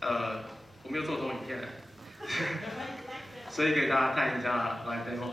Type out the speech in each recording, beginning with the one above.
呃，我没有做投影片，所以给大家看一下 live demo。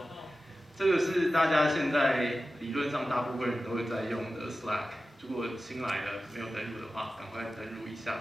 这个是大家现在理论上大部分人都会在用的 Slack。如果新来的没有登录的话，赶快登录一下。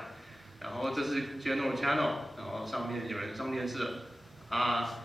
然后这是 General Channel，然后上面有人上电视啊。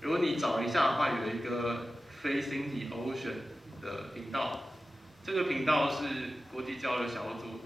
如果你找一下的话，有一个 Facing the Ocean 的频道，这个频道是国际交流小组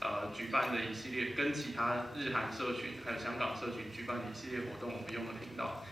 呃举办的一系列，跟其他日韩社群还有香港社群举办的一系列活动，我们用的频道。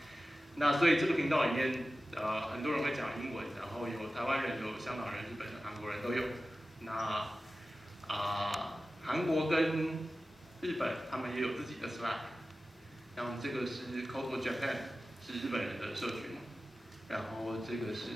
那所以这个频道里面呃很多人会讲英文，然后有台湾人、有香港人、日本人、韩国人都有。那啊，韩国跟日本他们也有自己的 Slack，像这个是 c o c o Japan，是日本人的社群，然后这个是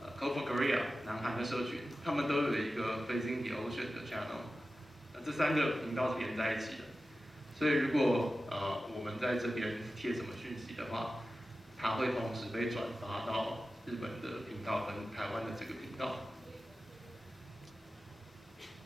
呃 Code for Korea，南韩的社群，他们都有一个 Facing the Ocean 的 channel，这三个频道是连在一起的，所以如果呃我们在这边贴什么讯息的话，它会同时被转发到日本的频道跟台湾的这个频道。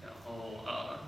然后，呃，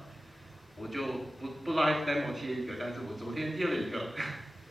我就不不 live demo 贴一个，但是我昨天贴了一个，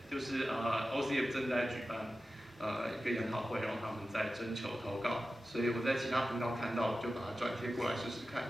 就是呃 OCF 正在举办呃一个研讨会，然后他们在征求投稿，所以我在其他频道看到，就把它转贴过来试试看。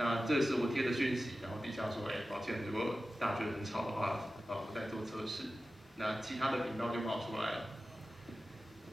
那这是我贴的讯息，然后底下说，哎，抱歉，如果大家觉得很吵的话，呃，我在做测试。那其他的频道就冒出来了。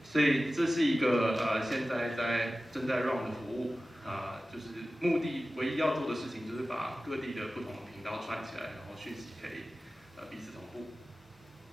所以这是一个呃现在在正在 run 的服务。啊，就是目的唯一要做的事情，就是把各地的不同的频道串起来，然后讯息可以呃彼此同步。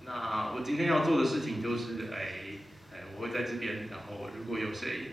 那我今天要做的事情就是，哎哎，我会在这边，然后如果有谁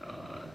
呃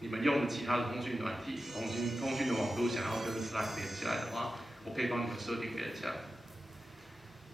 你们用的其他的通讯软体、通讯通讯的网络想要跟 Slack 连起来的话，我可以帮你们设定连起来。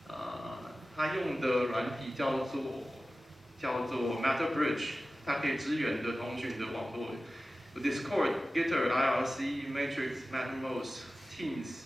呃，他用的软体叫做叫做 Matter Bridge，它可以支援的通讯的网络有。Discord、Gitter、IRC、Matrix、Mattermost、Teams、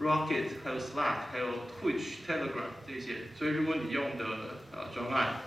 Rocket，还有 Slack，还有 Twitch、Telegram 这些。所以如果你用的呃专案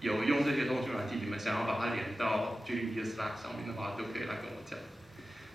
有用这些通讯软体，你们想要把它连到 G 零 P 的 Slack 上面的话，就可以来跟我讲。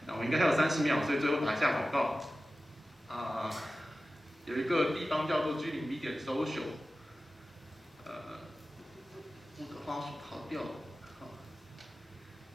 那我应该还有三十秒，所以最后打一下广告。啊，有一个地方叫做 G 零 P 点 Social，呃，我的花鼠跑掉了。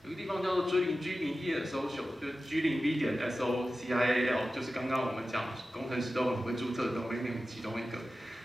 有个地方叫做 G 零 G 零 E 的 social，就是 G 零 V 点 S O C I A L，就是刚刚我们讲工程师都很会注册的 domain 其中一个。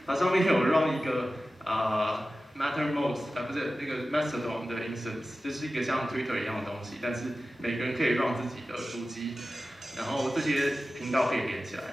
它上面有让一个啊 Mattermost，啊不是那个 Mastodon 的 instance，这是一个像 Twitter 一样的东西，但是每个人可以让自己的主机，然后这些频道可以连起来。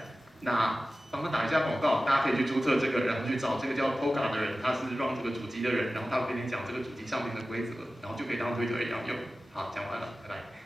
那帮他打一下广告，大家可以去注册这个，然后去找这个叫 Poka 的人，他是让这个主机的人，然后他会跟你讲这个主机上面的规则，然后就可以当 Twitter 一样用。好，讲完了，拜拜。